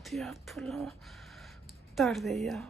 tía, por la tarde ya.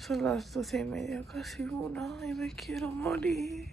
Son las doce y media, casi una, y me quiero morir.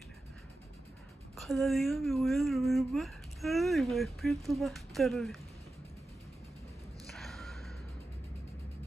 Cada día me voy a dormir más tarde y me despierto más tarde.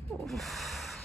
Uf.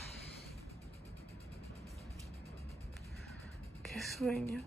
Qué sueño.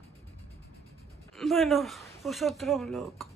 Bueno, pues otro vlog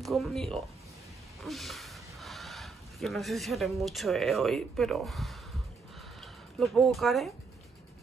conmigo. Que no sé si haré mucho eh, hoy, pero lo poco que haré,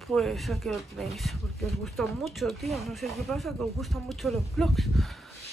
pues aquí lo tenéis. Porque os gustan mucho, tío. No sé qué pasa, que os gustan mucho los vlogs.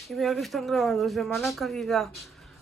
Y mira que están grabados de mala calidad.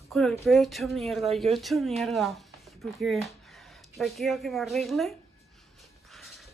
Con el pelo hecho mierda. Yo he hecho mierda. Porque de aquí a que me arregle,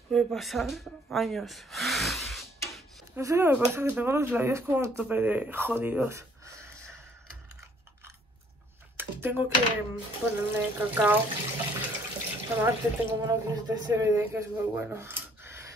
a pasar años. No sé qué me pasa, que tengo los labios como a tope de jodidos. Tengo que ponerme cacao. Aparte tengo uno que es de CBD, que es muy bueno.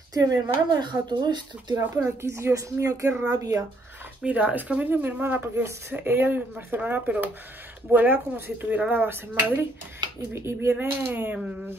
Tío, mi hermana me ha dejado todo esto tirado por aquí. Dios mío, qué rabia. Mira, es que ha venido mi hermana porque es- ella vive en Barcelona, pero vuela como si tuviera la base en Madrid. Y, y viene mm,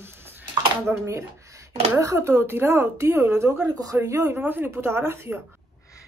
a dormir. Y me lo ha dejado todo tirado, tío. Y lo tengo que recoger yo y no me hace ni puta gracia.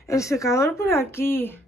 El secador por aquí.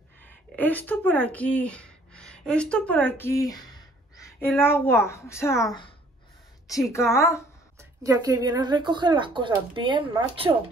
Esto por aquí. Esto por aquí. El agua. O sea, chica. Ya que vienes recoger las cosas bien, macho.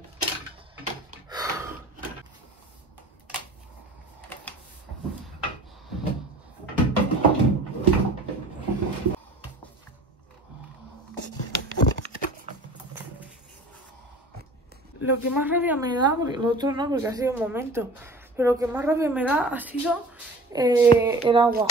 Lo que más rabia me da, porque lo otro no, porque ha sido un momento, pero lo que más rabia me da ha sido eh, el agua.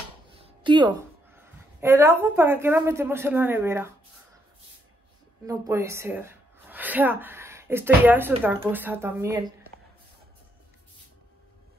Tío, el agua, ¿para qué la metemos en la nevera? No puede ser. O sea, esto ya es otra cosa también.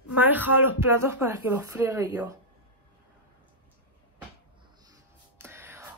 Me ha dejado los platos para que los friegue yo.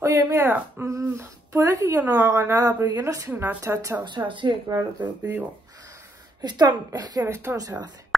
Oye, mira, mm, puede que yo no haga nada, pero yo no soy una chacha. O sea, sí, claro, te lo digo. Esto, es que esto no se hace.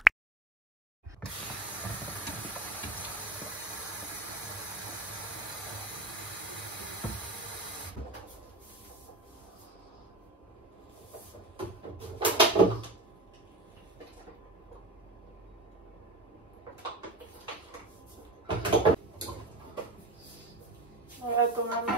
Voy a tomarme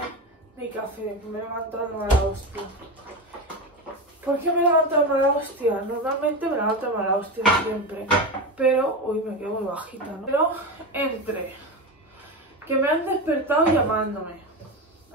mi café, que me he levantado de mala hostia. ¿Por qué me levanto de mala hostia? Normalmente me levanto de mala hostia siempre. Pero, uy, me quedo muy bajita, ¿no? Pero entre que me han despertado llamándome.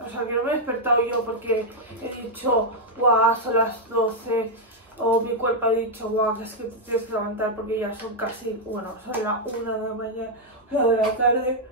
O sea, que no me he despertado yo porque he dicho, guau, son las 12. O mi cuerpo ha dicho, guau, que es que te tienes que levantar porque ya son casi, bueno, son las 1 de la mañana, la de la tarde.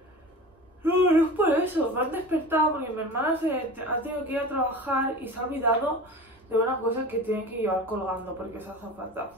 No, no es por eso, me han despertado porque mi hermana se ha tenido que ir a trabajar y se ha olvidado de una cosa que tiene que llevar colgando porque es azafata.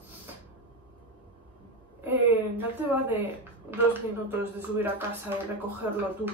Eh, no te va de dos minutos de subir a casa y recogerlo tú,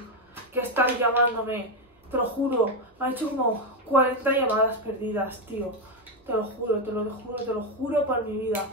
que estás llamándome, te lo juro, me ha hecho como 40 llamadas perdidas, tío. Te lo juro, te lo juro, te lo juro por mi vida.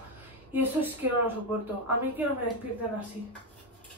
Y eso es que no lo soporto. A mí que no me despierten así.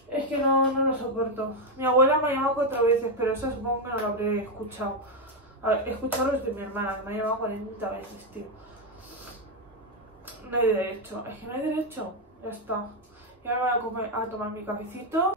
Es que no, no lo soporto. Mi abuela me ha llamado cuatro veces, pero eso supongo que no lo habré escuchado. He escuchado los de mi hermana, que me ha llamado 40 veces, tío. No hay derecho. Es que no hay derecho. Ya está. Y ahora me voy a, comer- a tomar mi cafecito.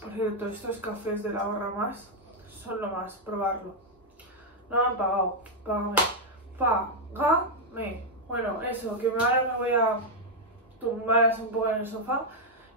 Por cierto, estos cafés de la hora más son lo más. Probarlo. No me han pagado. Págame. Págame. Bueno, eso, que ahora me voy a tumbar así un poco en el sofá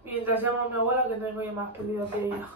mientras llamo a mi abuela que tengo ya más pedido que ella.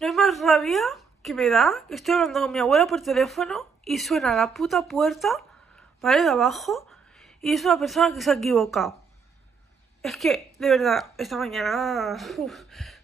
No hay más rabia que me da que estoy hablando con mi abuela por teléfono y suena la puta puerta, ¿vale? De abajo y es una persona que se ha equivocado. Es que, de verdad, esta mañana.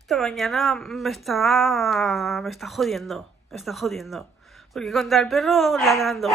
esta mañana me está. Me está jodiendo. Me está jodiendo. Porque contra el perro ladrando.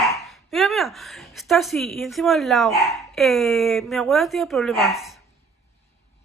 Mira, mira. Está así. Y encima al lado. Eh, mi abuela tiene problemas.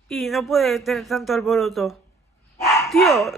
Y no puede tener tanto alboroto. Tío,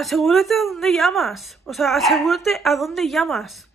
asegúrate a dónde llamas. O sea, asegúrate a dónde llamas.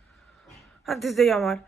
Antes de llamar.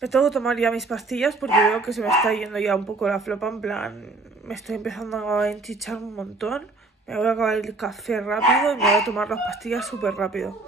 Me tengo que tomar ya mis pastillas porque veo que se me está yendo ya un poco la flopa. En plan, me estoy empezando a enchichar un montón. Me voy a acabar el café rápido y me voy a tomar las pastillas súper rápido.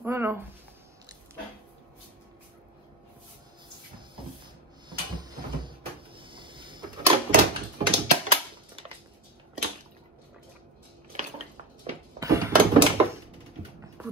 Bueno.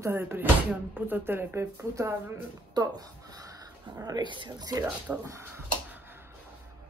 Puta depresión, puta TLP, puta... todo. Anorexia, ansiedad, todo.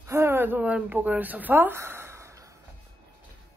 Ahora voy a tomar un poco del sofá.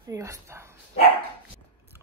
Y ya está.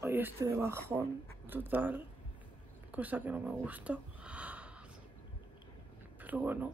Hoy estoy de bajón total. Cosa que no me gusta. Pero bueno.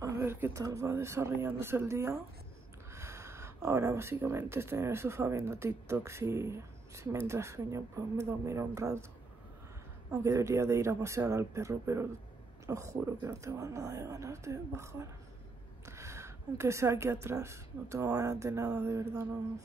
A ver qué tal va desarrollándose el día. Ahora básicamente estoy en el sofá viendo TikToks y si me entra sueño pues me dormiré un rato. Aunque debería de ir a pasear al perro, pero os juro que no tengo nada de ganas de bajar. Aunque sea aquí atrás, no tengo ganas de nada, de verdad, no.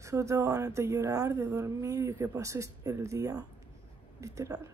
Solo tengo ganas de llorar, de dormir y que pase el día, literal.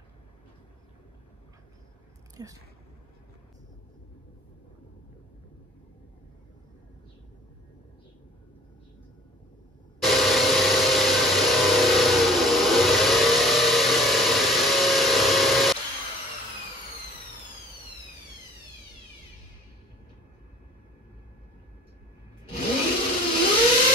Ya está.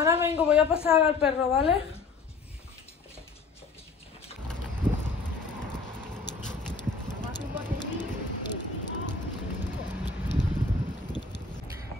Ahora vengo, voy a pasar al perro, ¿vale?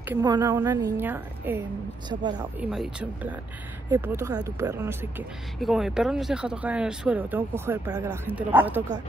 Qué mona una niña eh, se ha parado y me ha dicho en plan, eh, puedo tocar a tu perro, no sé qué. Y como mi perro no se deja tocar en el suelo, tengo que coger para que la gente lo pueda tocar.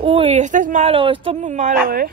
Uy, este es malo, esto es muy malo, ¿eh?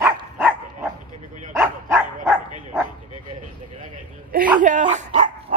ya,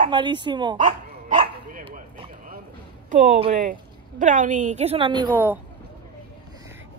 malísimo. Pobre. Brownie, que es un amigo.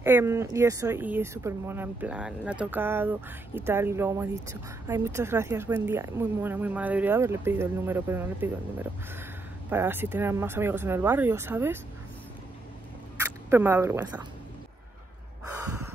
Em, y eso, y es súper mona, en plan, la ha tocado y tal, y luego me ha dicho, ay, muchas gracias, buen día, muy mona, muy mala, debería haberle pedido el número, pero no le he pedido el número, para así tener más amigos en el barrio, ¿sabes? Pero me da vergüenza.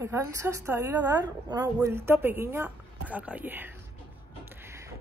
Me cansa hasta ir a dar una vuelta pequeña a la calle.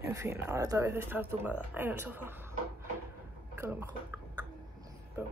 En fin, ahora otra vez estar tumbada en el sofá. Que a lo mejor. Pero...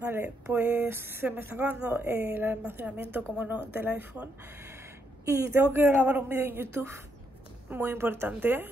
Vale, pues se me está acabando el almacenamiento, como no, del iPhone. Y tengo que grabar un vídeo en YouTube muy importante.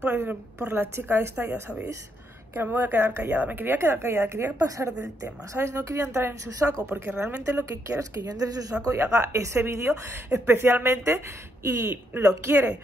Pues por la chica esta, ya sabéis que me voy a quedar callada. Me quería quedar callada, quería pasar del tema, ¿sabes? No quería entrar en su saco, porque realmente lo que quiero es que yo entre en su saco y haga ese vídeo especialmente y lo quiere.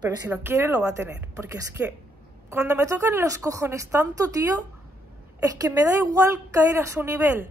Pero si lo quiere, lo va a tener. Porque es que cuando me tocan los cojones tanto, tío, es que me da igual caer a su nivel.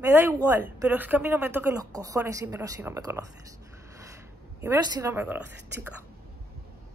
Me da igual, pero es que a mí no me toquen los cojones y menos si no me conoces. Y menos si no me conoces, chica.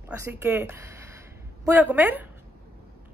Así que voy a comer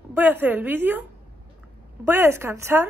voy a hacer el vídeo, voy a descansar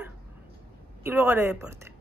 y luego haré deporte.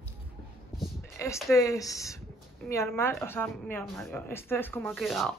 Este es mi armario, o sea, mi armario. Este es como ha quedado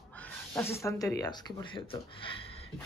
las estanterías, que por cierto,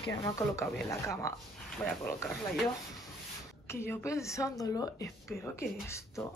que no me ha colocado bien la cama. Voy a colocarla yo. Que yo pensándolo, espero que esto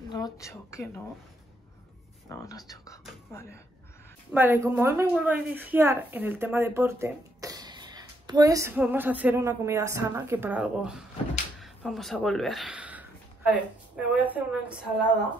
no choque, ¿no? No, no choca, vale. Vale, como hoy me vuelvo a iniciar en el tema deporte, pues vamos a hacer una comida sana, que para algo vamos a volver. Vale, me voy a hacer una ensalada.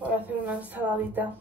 Voy a hacer una ensaladita.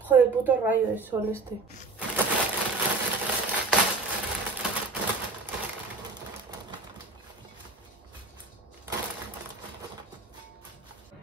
Joder, puto rayo de sol este.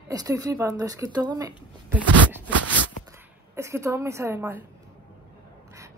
Estoy flipando, es que todo me... Es que todo me sale mal.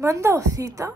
Me han dado cita.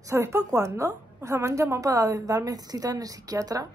¿Sabéis para cuándo? O sea, me han llamado para darme cita en el psiquiatra.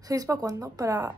¿Sabéis para cuándo? Para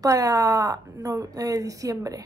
para no, eh, diciembre.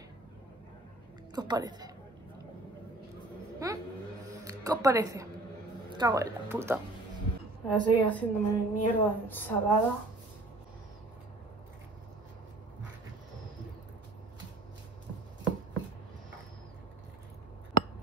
¿Qué os parece? ¿Mm? ¿Qué os parece? Cago en la puta. Voy a seguir haciéndome mi mierda ensalada.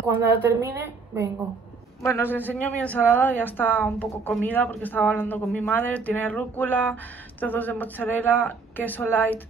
Cuando la termine, vengo. Bueno, os enseño mi ensalada, ya está un poco comida porque estaba hablando con mi madre. Tiene rúcula, trozos de mozzarella, queso light,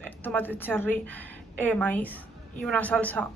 eh, tomate cherry, eh, maíz y una salsa.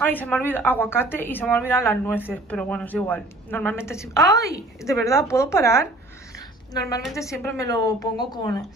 Ay, se me olvida aguacate y se me olvidan las nueces, pero bueno, es igual. Normalmente sí. ¡Ay! De verdad, ¿puedo parar? Normalmente siempre me lo pongo con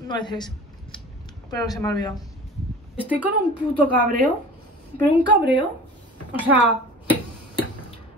nueces, pero se me ha olvidado. Estoy con un puto cabreo, pero un cabreo, o sea,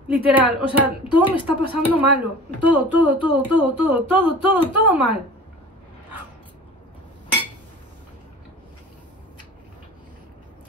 literal, o sea, todo me está pasando malo. Todo, todo, todo, todo, todo, todo, todo, todo mal.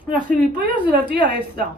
Las gilipollas de la tía esta.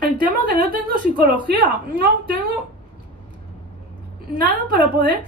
El tema que no tengo psicología. No tengo nada para poder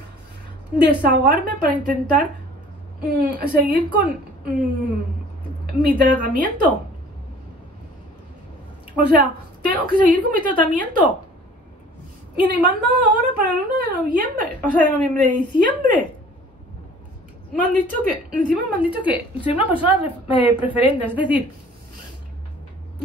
desahogarme para intentar mm, seguir con mm, mi tratamiento. O sea, tengo que seguir con mi tratamiento. Y me han dado ahora para el 1 de noviembre. O sea, de noviembre, de diciembre me han dicho que, encima me han dicho que soy una persona eh, preferente, es decir,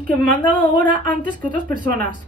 que me han dado hora antes que otras personas.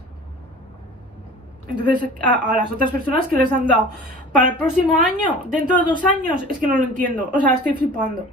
Entonces, a, las otras personas que les han dado para el próximo año, dentro de dos años, es que no lo entiendo. O sea, estoy flipando.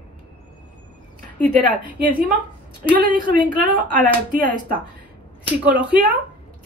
Literal. Y encima, yo le dije bien claro a la tía esta, psicología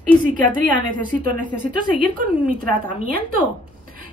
y psiquiatría necesito, necesito seguir con mi tratamiento.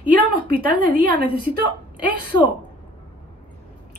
Ir a un hospital de día, necesito eso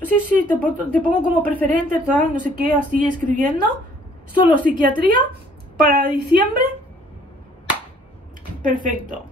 sí, sí, te, pongo como preferente, tal, no sé qué, así escribiendo. Solo psiquiatría para diciembre. Perfecto.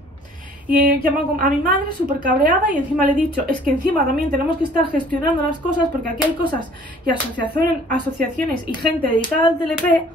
Y he llamado a mi madre súper cabreada y encima le he dicho, es que encima también tenemos que estar gestionando las cosas porque aquí hay cosas y asociaciones y gente dedicada al TLP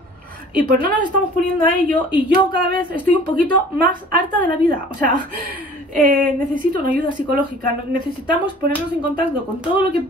y pues no nos estamos poniendo a ello y yo cada vez estoy un poquito más harta de la vida. O sea, eh, necesito una ayuda psicológica, necesitamos ponernos en contacto con todo lo que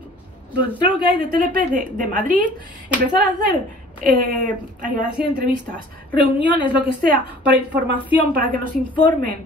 todo lo que hay de TLP de, Madrid, empezar a hacer eh, a entrevistas, reuniones, lo que sea, para información, para que nos informen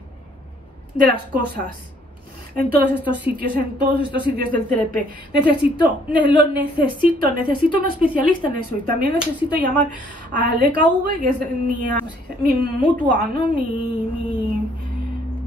de las cosas en todos estos sitios, en todos estos sitios del TLP. Necesito, lo necesito, necesito un especialista en eso y también necesito llamar al EKV, que es mi, mi mutua, ¿no? Mi, mi...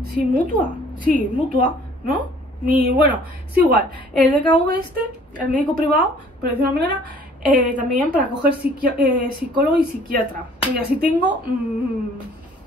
Sí, mutua, sí, mutua, ¿no? Mi, bueno, es igual, el EKV este el médico privado, por decirlo de una manera, eh, también para coger eh, psicólogo y psiquiatra. Y así tengo mm,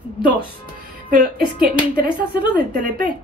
dos. Pero es que me interesa hacerlo del TLP.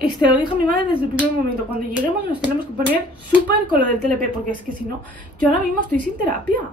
Este lo dijo mi madre desde el primer momento. Cuando lleguemos nos tenemos que poner súper con lo del TLP, porque es que si no, yo ahora mismo estoy sin terapia.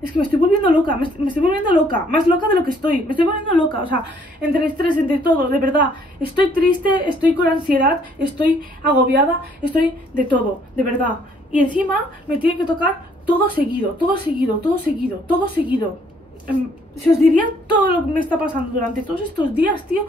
Es que me estoy volviendo loca, me, estoy volviendo loca, más loca de lo que estoy, me estoy volviendo loca, o sea, entre estrés, entre todo, de verdad, estoy triste, estoy con ansiedad, estoy agobiada, estoy de todo, de verdad. Y encima me tiene que tocar todo seguido, todo seguido, todo seguido, todo seguido. Em, si os diría todo lo que me está pasando durante todos estos días, tío.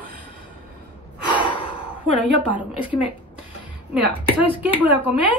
Bueno, ya paro, es que me... Mira, ¿sabes qué? Voy a comer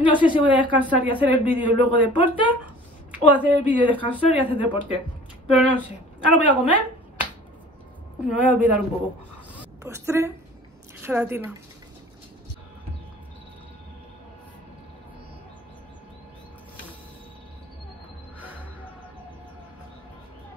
no sé si voy a descansar y hacer el vídeo y luego deporte o hacer el vídeo y descansar y hacer deporte. Pero no sé. Ahora voy a comer. Me voy a olvidar un poco. Postre, gelatina.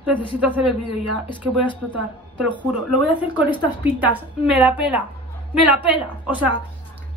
Necesito hacer el vídeo ya, es que voy a explotar, te lo juro. Lo voy a hacer con estas pintas, me la pela, me la pela. O sea,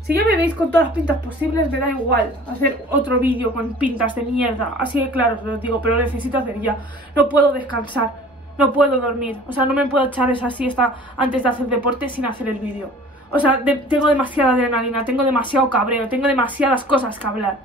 si ya me veis con todas las pintas posibles, me da igual hacer otro vídeo con pintas de mierda. Así que claro, os lo digo, pero necesito hacer ya. No puedo descansar, no puedo dormir. O sea, no me puedo echar esa siesta antes de hacer deporte sin hacer el vídeo. O sea, tengo demasiada adrenalina, tengo demasiado cabreo, tengo demasiadas cosas que hablar.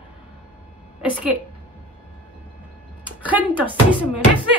Es que... Gente así se merece...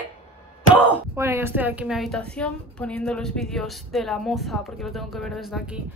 Bueno, ya estoy aquí en mi habitación poniendo los vídeos de la moza porque lo tengo que ver desde aquí.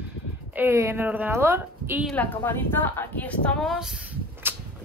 Eh, en el ordenador y la camarita, aquí estamos,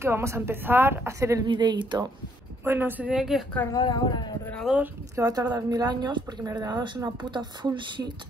que vamos a empezar a hacer el videíto. Bueno, se tiene que descargar ahora el ordenador, que va a tardar mil años, porque mi ordenador es una puta full shit.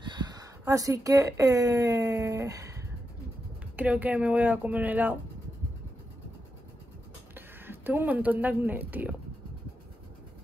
Así que eh, creo que me voy a comer un helado. Tengo un montón de acné, tío.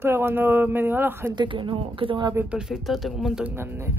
Pero cuando me diga la gente que no, que tengo la piel perfecta, tengo un montón de acné.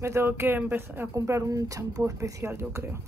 Me tengo que empezar a comprar un champú especial, yo creo.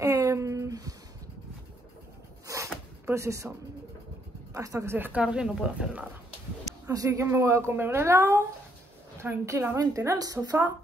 Em, pues eso, hasta que se descargue no puedo hacer nada. Así que me voy a comer un helado tranquilamente en el sofá.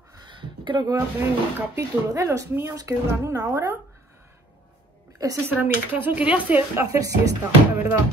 Creo que voy a poner un capítulo de los míos que duran una hora. Ese será mi descanso. Quería hacer, hacer siesta, la verdad.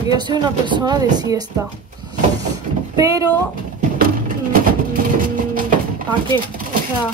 Porque yo soy una persona de siesta. Pero... Mmm, ¿A qué? O sea...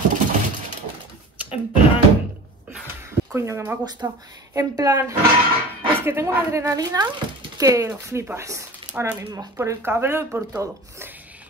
En plan... Coño, que me ha costado. En plan... Es que tengo una adrenalina que lo flipas ahora mismo, por el cabreo y por todo.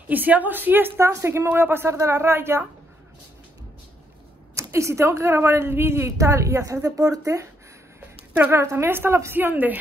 Y si hago siesta, sé que me voy a pasar de la raya. Y si tengo que grabar el vídeo y tal y hacer deporte... Pero claro, también está la opción de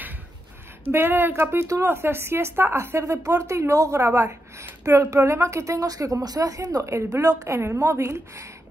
ver el capítulo, hacer siesta, hacer deporte y luego grabar. Pero el problema que tengo es que como estoy haciendo el blog en el móvil,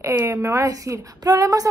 eh, me van a decir, problemas de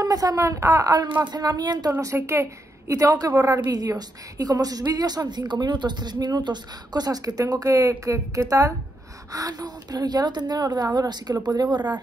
almacenamiento, no sé qué y tengo que borrar vídeos. Y como sus vídeos son 5 minutos, 3 minutos, cosas que tengo que, que, tal... Ah, no, pero ya lo tendré en el ordenador, así que lo podré borrar.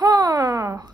Ah.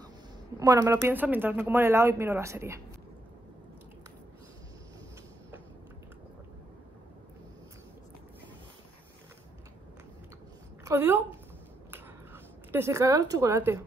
Bueno, me lo pienso mientras me como el helado y miro la serie. Odio que se caiga el chocolate.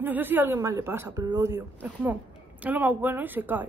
No sé si a alguien más le pasa, pero lo odio. Es como, es lo más bueno y se cae.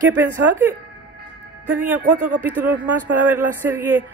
Que pensaba que tenía cuatro capítulos más para ver la serie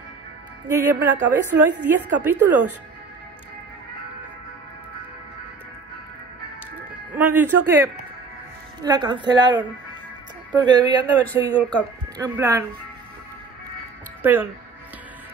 y ayer me la acabé. Solo hay diez capítulos. Me han dicho que la cancelaron. Porque deberían de haber seguido el cap... En plan... Perdón.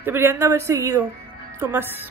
Deberían de haber seguido con más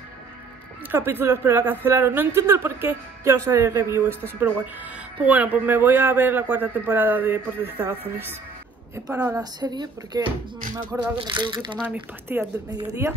capítulos, pero la cancelaron. No entiendo el por qué. Ya os haré review, está súper guay. Pues bueno, pues me voy a ver la cuarta temporada de Por razones. He parado la serie porque me he acordado que me tengo que tomar mis pastillas del mediodía.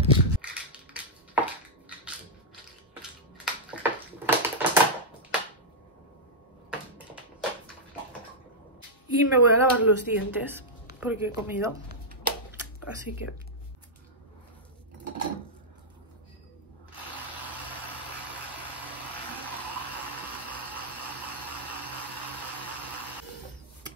Y me voy a lavar los dientes porque he comido. Así que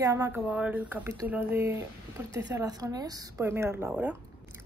Ya me ha acabado el capítulo de Por 13 razones. Voy a mirarlo ahora.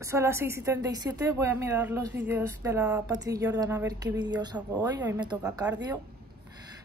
Son las 6 y 37. Voy a mirar los vídeos de la Patri Jordan a ver qué vídeos hago hoy. Hoy me toca cardio.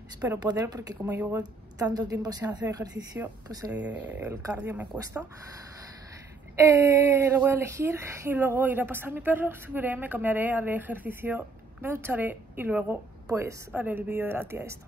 Espero poder porque como llevo tanto tiempo sin hacer ejercicio, pues eh, el cardio me cuesta. Eh, lo voy a elegir y luego iré a pasar a mi perro, subiré, me cambiaré, haré ejercicio, me ducharé y luego pues haré el vídeo de la tía esta.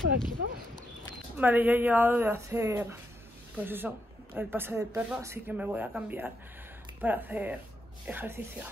Por aquí vamos. Vale, ya he llegado de hacer, pues eso, el pase del perro, así que me voy a cambiar para hacer ejercicio.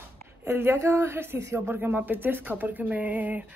El día que haga ejercicio, porque me apetezca, porque me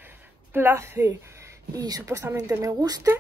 place y supuestamente me guste,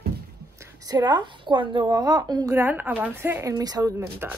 será cuando haga un gran avance en mi salud mental.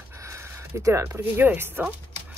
Literal, porque yo esto,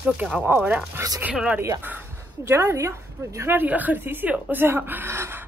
lo que hago ahora, es que no lo haría yo no haría, yo no haría ejercicio. O sea,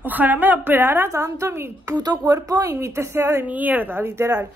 ojalá me operara tanto mi puto cuerpo y mi TCA de mierda, literal.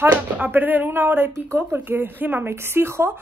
Ahora, a perder una hora y pico porque encima me exijo.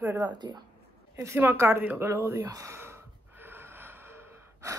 De verdad, tío. Encima cardio, que lo odio.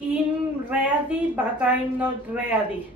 I'm ready, but I'm not ready.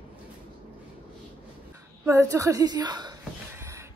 he hecho ejercicio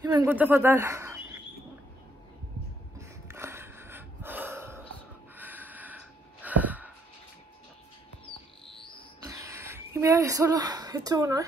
y me encuentro fatal. Y mira solo he hecho uno.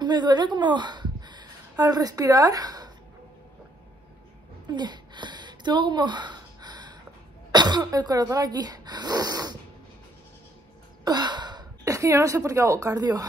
Me duele como al respirar. Tengo como el corazón aquí. Es que yo no sé por qué hago cardio.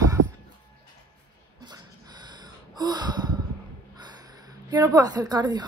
Yo no puedo hacer cardio.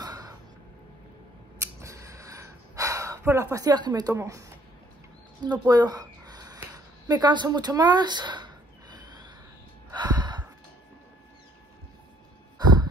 Por las pastillas que me tomo. No puedo. Me canso mucho más.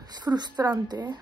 Es frustrante, ¿eh?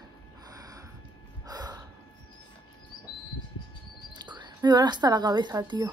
Me duele hasta la cabeza, tío.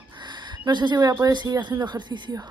No sé si voy a poder seguir haciendo ejercicio.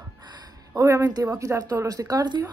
Obviamente iba a quitar todos los de cardio.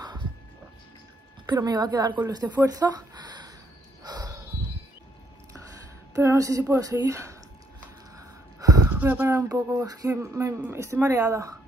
Pero me iba a quedar con los de fuerza. Pero no sé si puedo seguir. Voy a parar un poco, es que estoy mareada.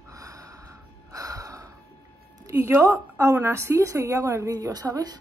Y yo, aún así, seguía con el vídeo, ¿sabes?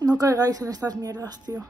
No caigáis en estas mierdas, tío.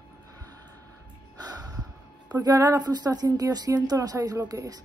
Porque ahora la frustración que yo siento no sabéis lo que es.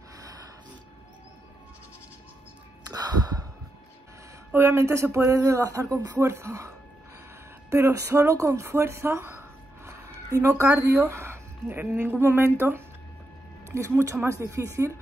Obviamente se puede adelgazar con fuerza. Pero solo con fuerza y no cardio en ningún momento es mucho más difícil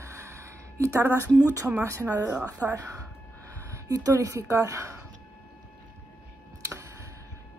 y tardas mucho más en adelgazar y tonificar.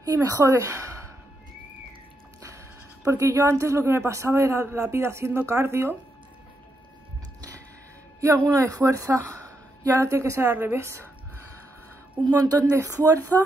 Y me jode porque yo antes lo que me pasaba era la vida haciendo cardio y alguno de fuerza y ahora tiene que ser al revés. Un montón de fuerza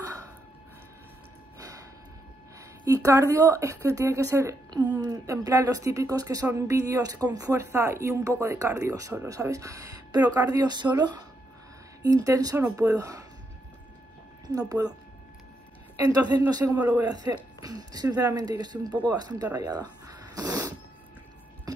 y cardio es que tiene que ser mm, en plan los típicos que son vídeos con fuerza y un poco de cardio solo, ¿sabes? Pero cardio solo, intenso, no puedo. No puedo. Entonces no sé cómo lo voy a hacer. Sinceramente yo estoy un poco bastante rayada.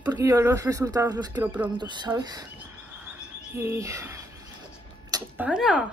Porque yo los resultados los quiero pronto, ¿sabes? Y... ¡Para!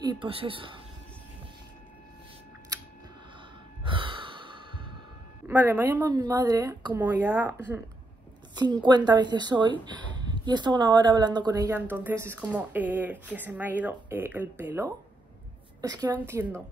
Y pues eso. Vale, me ha llamado mi madre, como ya 50 veces hoy, y he estado una hora hablando con ella, entonces es como eh, que se me ha ido eh, el pelo. Es que no entiendo.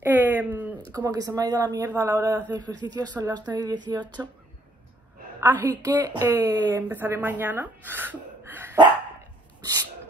Em, como que se me ha ido la mierda a la hora de hacer ejercicio, son las 9 y 18. Así que eh, empezaré mañana.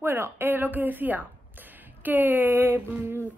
Bueno, eh, lo que decía, que... Mm,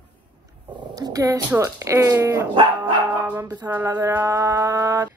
que eso, eh, va a empezar a ladrar.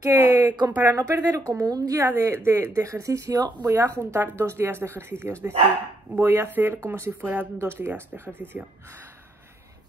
Que para no perder como un día de, ejercicio, voy a juntar dos días de ejercicio. Es decir, voy a hacer como si fueran dos días de ejercicio.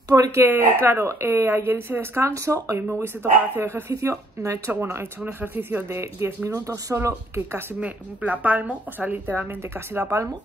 Porque, claro, eh, ayer hice descanso, hoy me hubiese tocado hacer ejercicio. No he hecho, bueno, he hecho un ejercicio de 10 minutos solo, que casi me la palmo, o sea, literalmente casi la palmo.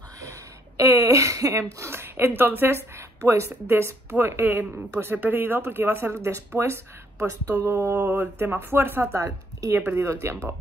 Eh, entonces, pues después, eh, pues he perdido, porque iba a hacer después, pues todo el tema fuerza, tal, y he perdido el tiempo.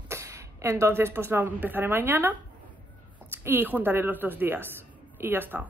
Entonces, pues lo empezaré mañana y juntaré los dos días. Y ya está.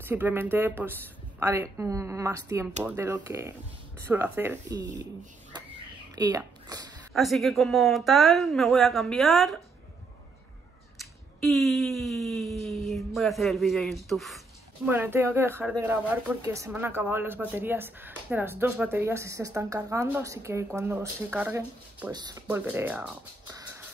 Simplemente, pues haré más tiempo de lo que suelo hacer y, y ya. Así que como tal, me voy a cambiar y voy a hacer el vídeo en YouTube. Bueno, tengo que dejar de grabar porque se me han acabado las baterías de las dos baterías y se están cargando, así que cuando se carguen, pues volveré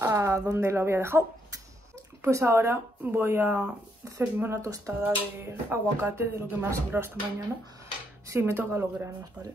a, donde lo había dejado. Pues ahora voy a hacerme una tostada de aguacate de lo que me ha sobrado esta mañana. Sí, me toca los granos, ¿vale?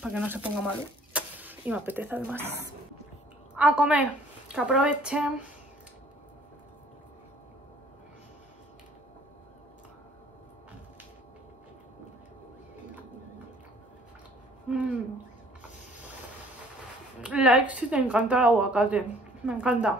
Para que no se ponga malo. Y me apetece además. A comer, que aprovechen. Mm. Like si te encanta el aguacate. Me encanta.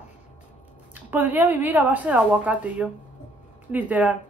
Podría vivir a base de aguacate yo. Literal.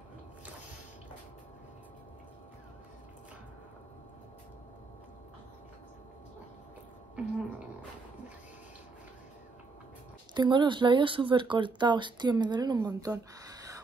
Tengo los labios súper cortados, tío, me duelen un montón.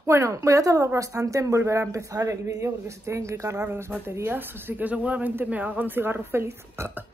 Bueno, voy a tardar bastante en volver a empezar el vídeo porque se tienen que cargar las baterías, así que seguramente me haga un cigarro feliz.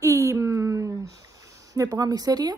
Y mm, me ponga mi serie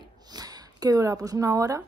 que dura pues una hora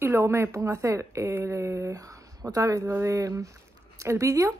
y luego me pongo a hacer eh, otra vez lo de el vídeo.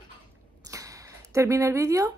Termino el vídeo,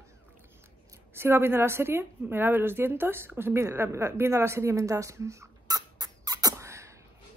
sigo viendo la serie, me lave los dientes, o sea, viendo la serie mientras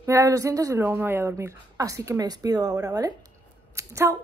me lave los dientes y luego me voy a dormir. Así que me despido ahora, ¿vale? Chao.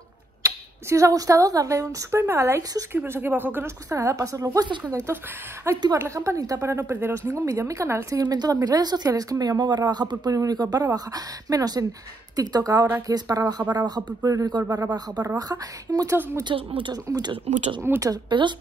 Si os ha gustado, darle un super mega like, suscribiros aquí abajo que no os cuesta nada, pasarlo vuestros contactos, activar la campanita para no perderos ningún vídeo en mi canal, seguirme en todas mis redes sociales que me llamo barra baja purpur único barra baja, menos en TikTok ahora que es barra baja barra baja purpur único barra baja barra baja y muchos, muchos, muchos, muchos, muchos, muchos besos.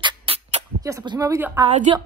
Y hasta el próximo vídeo. Adiós.